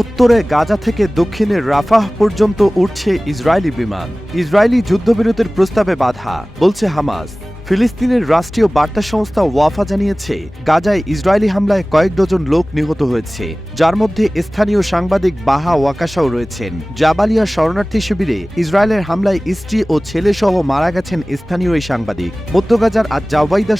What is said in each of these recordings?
উত্তরে গাজা থেকে দক্ষিণে রাফাহ পর্যন্ত উঠছে ইসরায়েলি বিমান। ইসরায়েলি যুদ্ধবিরতির প্রস্তাবে বাধা, বলছে হামাস। ফিলিস্তিনের রাষ্ট্রীয় বার্তা সংস্থা ওয়াফা জানিয়েছে, গাজায় ইসরায়েলি হামলায় কয়েক ডজন লোক নিহত হয়েছে, যার মধ্যে স্থানীয় সাংবাদিক বাহা ওয়াকাশাও রয়েছেন। জাবালিয়া শরণার্থী শিবিরে ইসরায়েলের হামলায় স্ত্রী ও ছেলে সহ মারা গেছেন স্থানীয় এই সাংবাদিক। মধ্য গাজার আজ জাওয়াইদা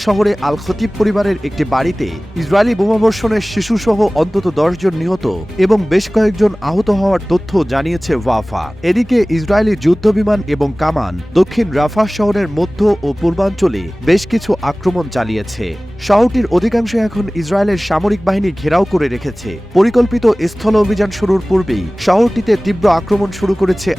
শহরে আল খতিব পরিবারের একটি বাড়িতে ইসরায়েলি বোমাবর্ষণে শিশুসহ অন্তত জন নিহত এবং বেশ কয়েকজন আহত হওয়ার তথ্য জানিয়েছে ওয়াফা। এদিকে ইসরায়েলি যুদ্ধবিমান এবং কামান দক্ষিণ রাফাহ শহরের মধ্য ও পূর্বাঞ্চলে বেশ কিছু আক্রমণ চালিয়েছে। শহরটির অধিকাংশ এখন ইসরায়েলের সামরিক বাহিনী ঘেরাও করে রেখেছে। পরিকল্পিত স্থল অভিযান শুরুর পূর্বেই শহরটিতে তীব্র আক্রমণ শুরু করেছে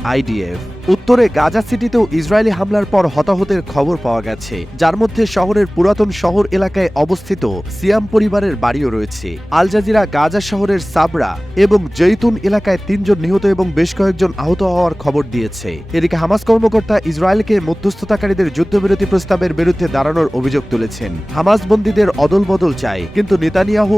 আইডিএফ। উত্তরে গাজা সিটিতেও ইসরায়েলি হামলার পর হতাহতের খবর পাওয়া গেছে, যার মধ্যে শহরের পুরাতন শহর এলাকায় অবস্থিত সিয়াম পরিবারের বাড়িও রয়েছে। আল জাজিরা গাজা শহরের সাবরা এবং জৈতুন এলাকায় তিনজন নিহত এবং বেশ কয়েকজন আহত হওয়ার খবর দিয়েছে। এদিকে হামাস কর্মকর্তা ইসরায়েলকে মধ্যস্থতাকারীদের যুদ্ধবিরতি প্রস্তাবের বিরুদ্ধে দাঁড়ানোর অভিযোগ তুলেছেন। হামাস বন্দীদের অদল বদল চায়, কিন্তু নেতানিয়াহু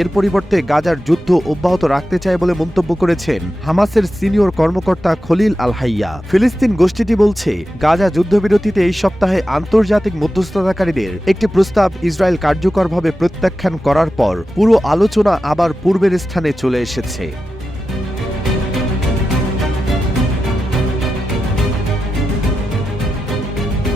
এর পরিবর্তে গাজার যুদ্ধ অব্যাহত রাখতে চায় বলে মন্তব্য করেছেন হামাসের সিনিয়র কর্মকর্তা খলিল আল হাইয়া। ফিলিস্তিন গোষ্ঠীটি বলছে, গাজা যুদ্ধবিরতিতে এই সপ্তাহে আন্তর্জাতিক মধ্যস্থতাকারীদের একটি প্রস্তাব ইসরায়েল কার্যকরভাবে প্রত্যাখ্যান করার পর পুরো আলোচনা আবার পূর্বের স্থানে চলে এসেছে।